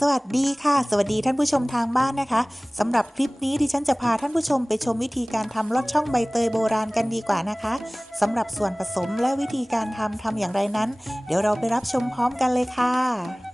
สวัสดีค่ะ สวัสดีท่านผู้ชมทางบ้านนะคะสำหรับคลิปนี้ดิฉันจะพาท่านผู้ชมไปชมวิธีการทำลอดช่องใบเตยโบราณกันดีกว่านะคะสำหรับส่วนผสมและวิธีการทำทำอย่างไรนั้น เดี๋ยวเราไปรับชมพร้อมกันเลยค่ะ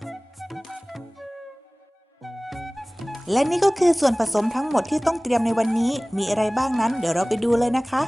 และนี่ก็คือส่วนผสมทั้งหมดที่ต้องเตรียมในวันนี้ มีอะไรบ้างนั้น เดี๋ยวเราไปดูเลยนะคะ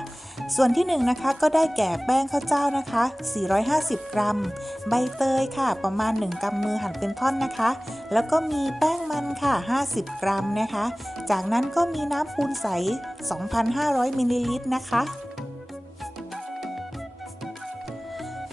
ส่วนที่1นงนะคะก็ได้แก่แป้งข้าวเจ้านะคะ 450 กรัม ใบเตยค่ะ ประมาณ 1กำมือหั่นเป็นท่อนนะคะ แล้วก็มีแป้งมันค่ะ 50 กรัมนะคะ จากนั้นก็มีน้ำปูนใส 2,500 มิลลิลิตรนะคะ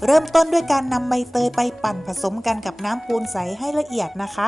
เริ่มต้นด้วยการนำใบเตยไปปั่นผสมกันกับน้ำปูนใสให้ละเอียดนะคะ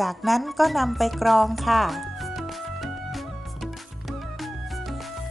จากนั้นก็นำไปกรองค่ะ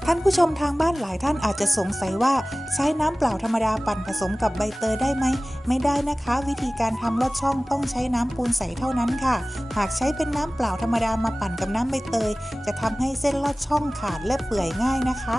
ท่านผู้ชมทางบ้านหลายท่านอาจจะสงสัยว่าใช้น้ำเปล่าธรรมดาปั่นผสมกับใบเตยได้ไหม ไม่ได้นะคะ วิธีการทำลอดช่องต้องใช้น้ำปูนใสเท่านั้นค่ะ หากใช้เป็นน้ำเปล่าธรรมดามาปั่นกับน้ำใบเตย จะทำให้เส้นลอดช่องขาดและเปื่อยง่ายนะคะ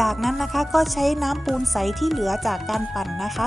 จากนั้นนะคะก็ใช้น้ำปูนใสที่เหลือจากการปั่นนะคะ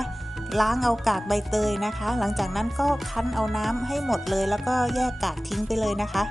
ล้างเอากากใบเตยนะคะ หลังจากนั้นก็คั้นเอาน้ำให้หมดเลย แล้วก็แยกกากทิ้งไปเลยนะคะ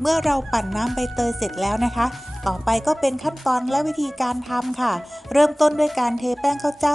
เมื่อเราปั่นน้ำใบเตยเสร็จแล้วนะคะ ต่อไปก็เป็นขั้นตอนและวิธีการทำค่ะ เริ่มต้นด้วยการเทแป้งข้าวเจ้า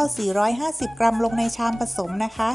450 กรัมลงในชามผสมนะคะ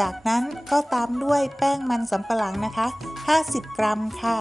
จากนั้นก็ตามด้วยแป้งมันสำปะหลังนะคะ 50 กรัมค่ะ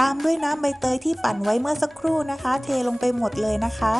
ตามด้วยน้ำใบเตยที่ปั่นไว้เมื่อสักครู่นะคะ เทลงไปหมดเลยนะคะ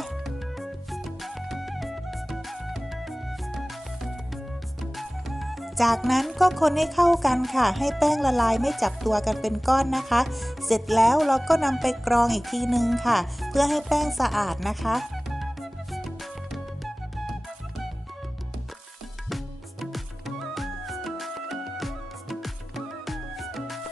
จากนั้นก็คนให้เข้ากันค่ะ ให้แป้งละลายไม่จับตัวกันเป็นก้อนนะคะ เสร็จแล้วเราก็นำไปกรองอีกทีนึงค่ะ เพื่อให้แป้งสะอาดนะคะ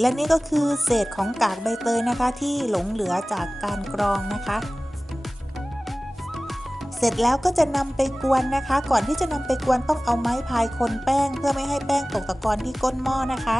และนี่ก็คือเศษของกากใบเตยนะคะ ที่หลงเหลือจากการกรองนะคะ เสร็จแล้วก็จะนำไปกวนนะคะ ก่อนที่จะนำไปกวนต้องเอาไม้พายคนแป้ง เพื่อไม่ให้แป้งตกตะกอนที่ก้นหม้อนะคะ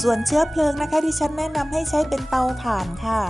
ส่วนเชื้อเพลิงนะคะที่ฉันแนะนำให้ใช้เป็นเตาถ่านค่ะ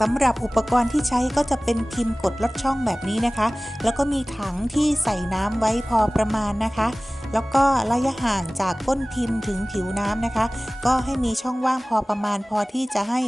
สำหรับอุปกรณ์ที่ใช้ก็จะเป็นพิมพ์กดลดช่องแบบนี้นะคะ แล้วก็มีถังที่ใส่น้ำไว้พอประมาณนะคะ แล้วก็ระยะห่างจากก้นพิมพ์ถึงผิวน้ำนะคะ ก็ให้มีช่องว่างพอประมาณพอที่จะให้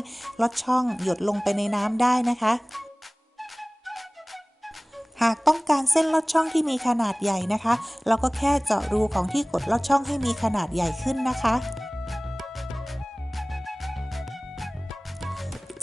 ลดช่องหยดลงไปในน้ำได้นะคะหากต้องการเส้นลอดช่องที่มีขนาดใหญ่นะคะ เราก็แค่เจาะรูของที่กดลอดช่องให้มีขนาดใหญ่ขึ้นนะคะ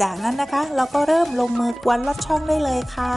จากนั้นนะคะเราก็เริ่มลงมือกวนลอดช่องได้เลยค่ะ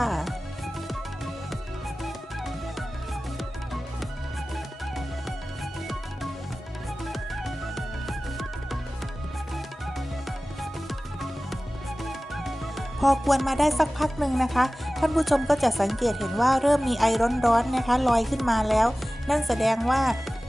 พอกวนมาได้สักพักหนึ่งนะคะ ท่านผู้ชมก็จะสังเกตเห็นว่าเริ่มมีไอร้อนๆนะคะ ลอยขึ้นมาแล้ว นั่นแสดงว่า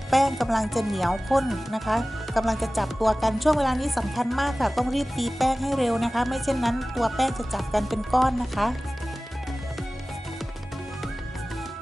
แป้งกำลังจะเหนียวข้นนะคะกำลังจะจับตัวกันช่วงเวลานี้สำคัญมากค่ะ ต้องรีบตีแป้งให้เร็วนะคะ ไม่เช่นนั้นตัวแป้งจะจับกันเป็นก้อนนะคะ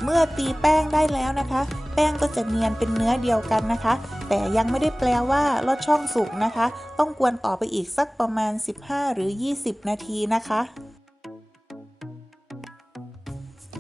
เมื่อตีแป้งได้แล้วนะคะ แป้งก็จะเนียนเป็นเนื้อเดียวกันนะคะ แต่ยังไม่ได้แปลว่าลอดช่องสุกนะคะ ต้องกวนต่อไปอีกสักประมาณ 15 หรือ 20 นาทีนะคะ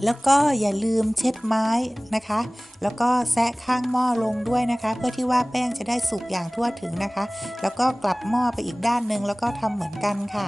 แล้วก็อย่าลืมเช็ดไม้นะคะ แล้วก็แซะข้างหม้อลงด้วยนะคะ เพื่อที่ว่าแป้งจะได้สุกอย่างทั่วถึงนะคะ แล้วก็กลับหม้อไปอีกด้านหนึ่งแล้วก็ทำเหมือนกันค่ะ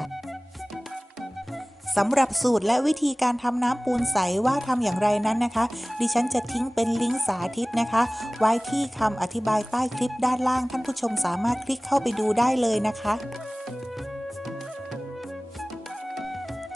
สำหรับสูตรและวิธีการทำน้ำปูนใสว่าทำอย่างไรนั้นนะคะ ดิฉันจะทิ้งเป็นลิงก์สาธิตนะคะ ไว้ที่คำอธิบายใต้คลิปด้านล่างท่านผู้ชมสามารถคลิกเข้าไปดูได้เลยนะคะ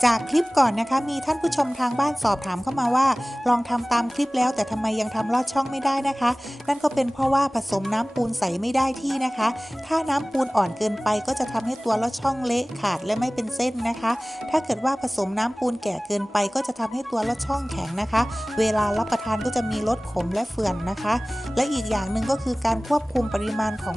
จากคลิปก่อนนะคะ มีท่านผู้ชมทางบ้านสอบถามเข้ามาว่า ลองทำตามคลิปแล้ว แต่ทำไมยังทำลอดช่องไม่ได้นะคะ นั่นก็เป็นเพราะว่าผสมน้ำปูนใสไม่ได้ที่นะคะ ถ้าน้ำปูนอ่อนเกินไปก็จะทำให้ตัวลอดช่องเละขาดและไม่เป็นเส้นนะคะ ถ้าเกิดว่าผสมน้ำปูนแก่เกินไป ก็จะทำให้ตัวลอดช่องแข็งนะคะ เวลารับประทานก็จะมีรสขมและเฟื่อนนะคะ และอีกอย่างหนึ่งก็คือการควบคุมปริมาณของ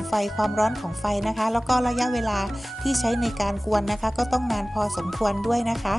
ไฟความร้อนของไฟนะคะ แล้วก็ระยะเวลาที่ใช้ในการกวนนะคะ ก็ต้องนานพอสมควรด้วยนะคะ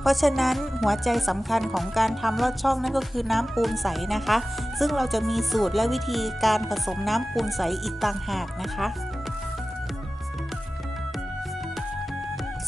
เพราะฉะนั้นหัวใจสำคัญของการทำลอดช่องนั่นก็คือน้ำปูนใสนะคะ ซึ่งเราจะมีสูตรและวิธีการผสมน้ำปูนใสอีกต่างหากนะคะ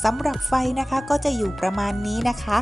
สำหรับไฟนะคะก็จะอยู่ประมาณนี้นะคะ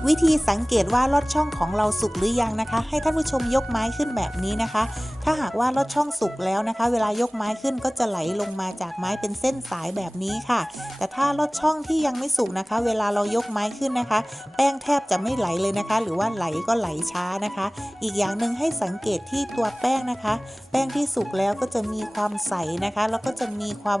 วิธีสังเกตว่าลอดช่องของเราสุกหรือยังนะคะ ให้ท่านผู้ชมยกไม้ขึ้นแบบนี้นะคะ ถ้าหากว่าลอดช่องสุกแล้วนะคะ เวลายกไม้ขึ้นก็จะไหลลงมาจากไม้เป็นเส้นสายแบบนี้ค่ะ แต่ถ้าลอดช่องที่ยังไม่สุกนะคะ เวลาเรายกไม้ขึ้นนะคะ แป้งแทบจะไม่ไหลเลยนะคะ หรือว่าไหลก็ไหลช้านะคะ อีกอย่างหนึ่งให้สังเกตที่ตัวแป้งนะคะ แป้งที่สุกแล้วก็จะมีความใสนะคะ แล้วก็จะมีความ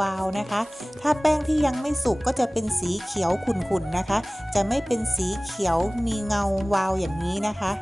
วาวนะคะ ถ้าแป้งที่ยังไม่สุกก็จะเป็นสีเขียวขุ่นๆนะคะ จะไม่เป็นสีเขียวมีเงาวาวอย่างนี้นะคะ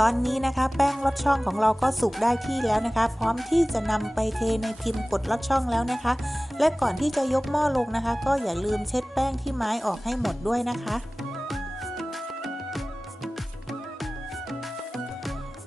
ตอนนี้นะคะแป้งลอดช่องของเราก็สุกได้ที่แล้วนะคะ พร้อมที่จะนำไปเทในพิมพ์กดลอดช่องแล้วนะคะ และก่อนที่จะยกหม้อลงนะคะ ก็อย่าลืมเช็ดแป้งที่ไม้ออกให้หมดด้วยนะคะ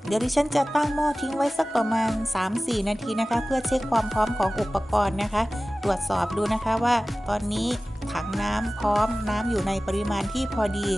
เดี๋ยวดิฉันจะตั้งหม้อทิ้งไว้สักประมาณ 3-4 นาทีนะคะ เพื่อเช็คความพร้อมของอุปกรณ์นะคะ ตรวจสอบดูนะคะว่าตอนนี้ ถังน้ำพร้อมน้ำอยู่ในปริมาณที่พอดี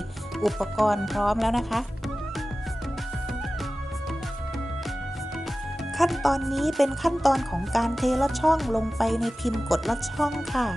อุปกรณ์พร้อมแล้วนะคะ ขั้นตอนนี้เป็นขั้นตอนของการเทลอดช่องลงไปในพิมพ์กดลอดช่องค่ะ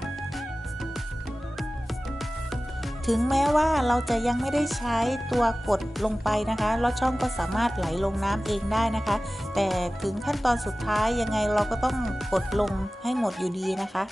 ถึงแม้ว่าเราจะยังไม่ได้ใช้ตัวกดลงไปนะคะลอดช่องก็สามารถไหลลงน้ำเองได้นะคะ แต่ถึงขั้นตอนสุดท้ายยังไงเราก็ต้องกดลงให้หมดอยู่ดีนะคะ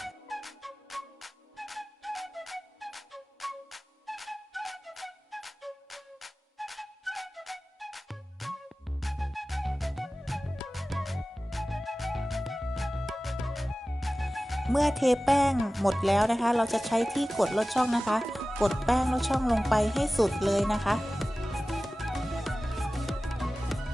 เมื่อเทแป้งหมดแล้วนะคะ เราจะใช้ที่กดลดช่องนะคะ กดแป้งลดช่องลงไปให้สุดเลยนะคะ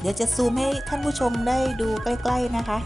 เดี๋ยวจะซูมให้ท่านผู้ชมได้ดูใกล้ ๆนะคะ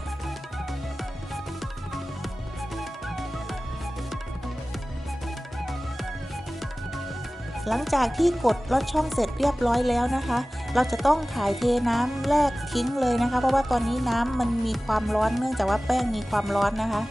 หลังจากที่กดลดช่องเสร็จเรียบร้อยแล้วนะคะ เราจะต้องถ่ายเทน้ำแรกทิ้งเลยนะคะ เพราะว่าตอนนี้น้ำมันมีความร้อนเนื่องจากว่าแป้งมีความร้อนนะคะ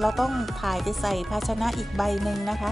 เราต้องถ่ายไปใส่ภาชนะอีกใบหนึ่งนะคะ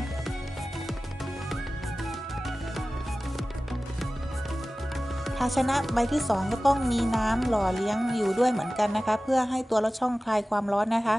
ภาชนะใบที่ 2 ก็ต้องมีน้ำหล่อเลี้ยงอยู่ด้วยเหมือนกันนะคะ เพื่อให้ตัวลอดช่องคลายความร้อนนะคะ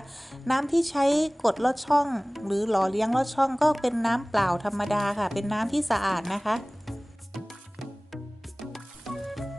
น้ำที่ใช้กดลอดช่อง หรือหล่อเลี้ยงลอดช่องก็เป็นน้ำเปล่าธรรมดาค่ะ เป็นน้ำที่สะอาดนะคะ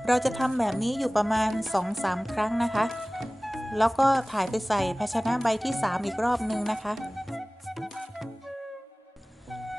เราจะทำแบบนี้อยู่ประมาณ 2-3 ครั้งนะคะ แล้วก็ถ่ายไปใส่ภาชนะใบที่ 3 อีกรอบนึงนะคะ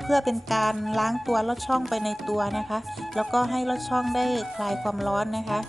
เพื่อเป็นการล้างตัวลอดช่องไปในตัวนะคะ แล้วก็ให้ลอดช่องได้คลายความร้อนนะคะ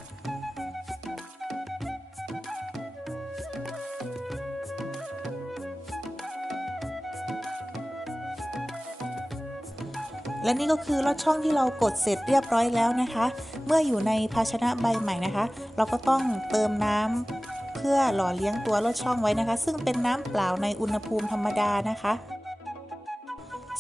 และนี่ก็คือลอดช่องที่เรากดเสร็จเรียบร้อยแล้วนะคะ เมื่ออยู่ในภาชนะใบใหม่นะคะ เราก็ต้องเติมน้ำเพื่อหล่อเลี้ยงตัวลอดช่องไว้นะคะ ซึ่งเป็นน้ำเปล่าในอุณหภูมิธรรมดานะคะ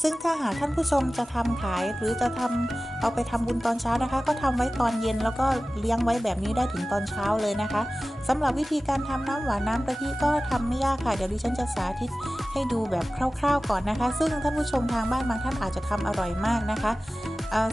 ซึ่งถ้าหากท่านผู้ชมจะทำขายหรือจะทำเอาไปทำบุญตอนเช้านะคะ ก็ทำไว้ตอนเย็นแล้วก็เลี้ยงไว้แบบนี้ได้ถึงตอนเช้าเลยนะคะสำหรับวิธีการทำน้ำหวานน้ำกะทิก็ทำไม่ยากค่ะเดี๋ยวดิฉันจะสาธิตให้ดูแบบคร่าวๆก่อนนะคะ ซึ่งท่านผู้ชมทางบ้านบางท่านอาจจะทำอร่อยมากนะคะ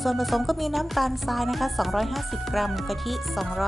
ส่วนผสมก็มีน้ำตาลทรายนะคะ 250 กรัม กะทิ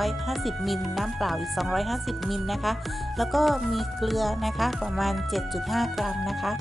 250 มิล น้ำเปล่าอีก 250 มิลนะคะ แล้วก็มีเกลือนะคะประมาณ 7.5 กรัมนะคะ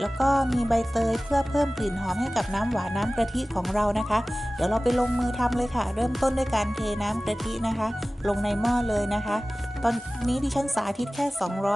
แล้วก็มีใบเตยเพื่อเพิ่มกลิ่นหอมให้กับน้ำหวานน้ำกะทิของเรานะคะ เดี๋ยวเราไปลงมือทำเลยค่ะ เริ่มต้นด้วยการเทน้ำกะทินะคะ ลงในหม้อเลยนะคะ ตอนนี้ดิฉันสาธิตแค่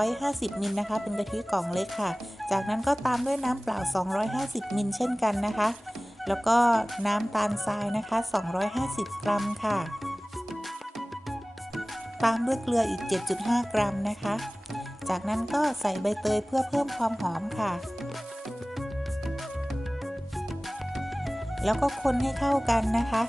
250 มิลนะคะ เป็นกะทิกล่องเล็กค่ะ จากนั้นก็ตามด้วยน้ำเปล่า 250 มิลเช่นกันนะคะ แล้วก็น้ำตาลทรายนะคะ 250 กรัมค่ะ ตามด้วยเกลืออีก 7.5 กรัมนะคะ จากนั้นก็ใส่ใบเตยเพื่อเพิ่มความหอมค่ะ แล้วก็คนให้เข้ากันนะคะ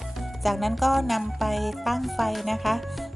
จากนั้นก็นำไปตั้งไฟนะคะ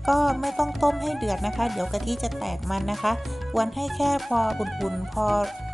ก็ไม่ต้องต้มให้เดือดนะคะ เดี๋ยวกะทิจะแตกมันนะคะกวนให้แค่พออุ่นๆ พอ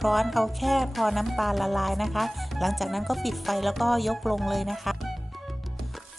ร้อนเอาแค่พอน้ำตาลละลายนะคะ หลังจากนั้นก็ปิดไฟแล้วก็ยกลงเลยนะคะ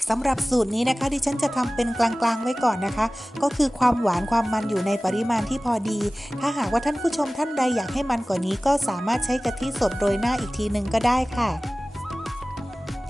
สำหรับสูตรนี้นะคะดิฉันจะทำเป็นกลางๆไว้ก่อนนะคะ ก็คือความหวานความมันอยู่ในปริมาณที่พอดี ถ้าหากว่าท่านผู้ชมท่านใดอยากให้มันกว่านี้ก็สามารถใช้กะทิสดโรยหน้าอีกทีหนึ่งก็ได้ค่ะ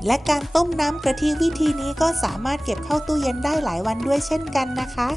และการต้มน้ำกะทิวิธีนี้ก็สามารถเก็บเข้าตู้เย็นได้หลายวันด้วยเช่นกันนะคะ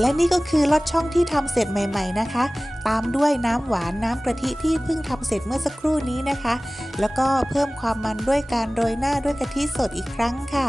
และนี่ก็คือลอดช่องที่ทำเสร็จใหม่ ๆนะคะ ตามด้วยน้ำหวานน้ำกะทิที่เพิ่งทำเสร็จเมื่อสักครู่นี้นะคะ แล้วก็เพิ่มความมันด้วยการโรยหน้าด้วยกะทิสดอีกครั้งค่ะ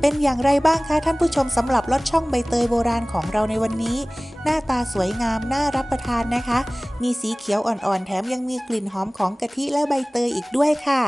เป็นอย่างไรบ้างคะท่านผู้ชมสำหรับลอดช่องใบเตยโบราณของเราในวันนี้ หน้าตาสวยงามน่ารับประทานนะคะ มีสีเขียวอ่อนๆแถมยังมีกลิ่นหอมของกะทิและใบเตยอีกด้วยค่ะ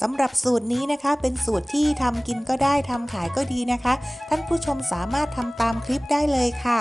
สำหรับสูตรนี้นะคะเป็นสูตรที่ทำกินก็ได้ทำขายก็ดีนะคะ ท่านผู้ชมสามารถทำตามคลิปได้เลยค่ะ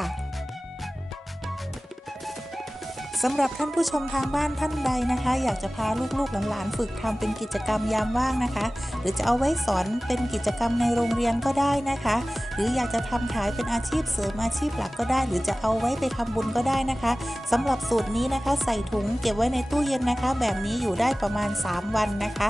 สำหรับท่านผู้ชมทางบ้านท่านใดนะคะ อยากจะพาลูกๆหลานๆฝึกทำเป็นกิจกรรมยามว่างนะคะ หรือจะเอาไว้สอนเป็นกิจกรรมในโรงเรียนก็ได้นะคะ หรืออยากจะทำขายเป็นอาชีพเสริมอาชีพหลักก็ได้ หรือจะเอาไว้ไปทำบุญก็ได้นะคะสำหรับสูตรนี้นะคะ ใส่ถุงเก็บไว้ในตู้เย็นนะคะ แบบนี้อยู่ได้ประมาณ 3 วันนะคะ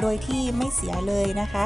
โดยที่ไม่เสียเลยนะคะ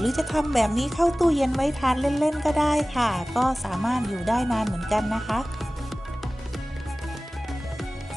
หรือจะทำแบบนี้เข้าตู้เย็นไว้ทานเล่นๆก็ได้ค่ะ ก็สามารถอยู่ได้นานเหมือนกันนะคะ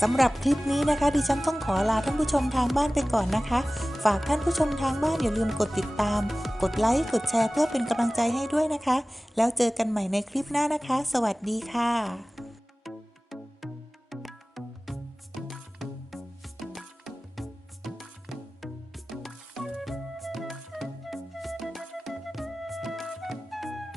สำหรับคลิปนี้นะคะ ดิฉันต้องขอลาท่านผู้ชมทางบ้านไปก่อนนะคะ ฝากท่านผู้ชมทางบ้านอย่าลืมกดติดตาม กดไลค์ กดแชร์เพื่อเป็นกำลังใจให้ด้วยนะคะ แล้วเจอกันใหม่ในคลิปหน้านะคะ สวัสดีค่ะ